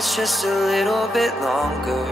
was just a little bit longer,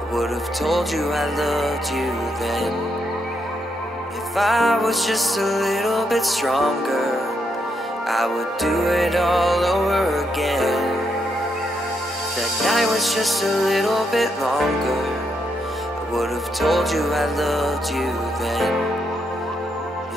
I would have told you I loved you then. If I was just a little bit stronger, I would do it all over again. That night was just a little bit longer, I would have told you I loved you then.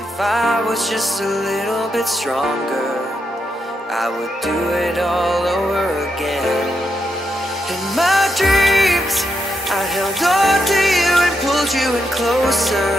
If I was just a little bit stronger, I would do it all over again. In my dreams, I held on to you and pulled you in closer.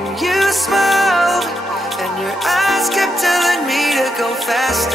And you smiled, and your eyes kept telling me to go faster.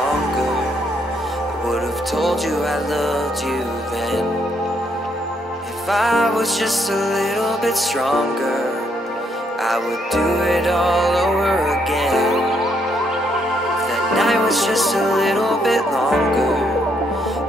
Longer. I would have told you I loved you then. If I was just a little bit stronger, I would do it all over again. If that night was just a little bit longer,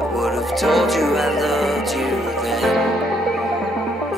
I would have told you I loved you then.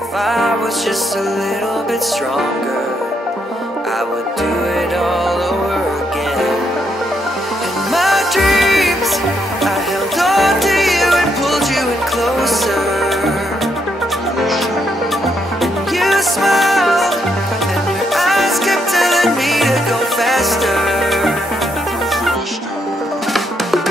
If I was just a little bit stronger, I would do it all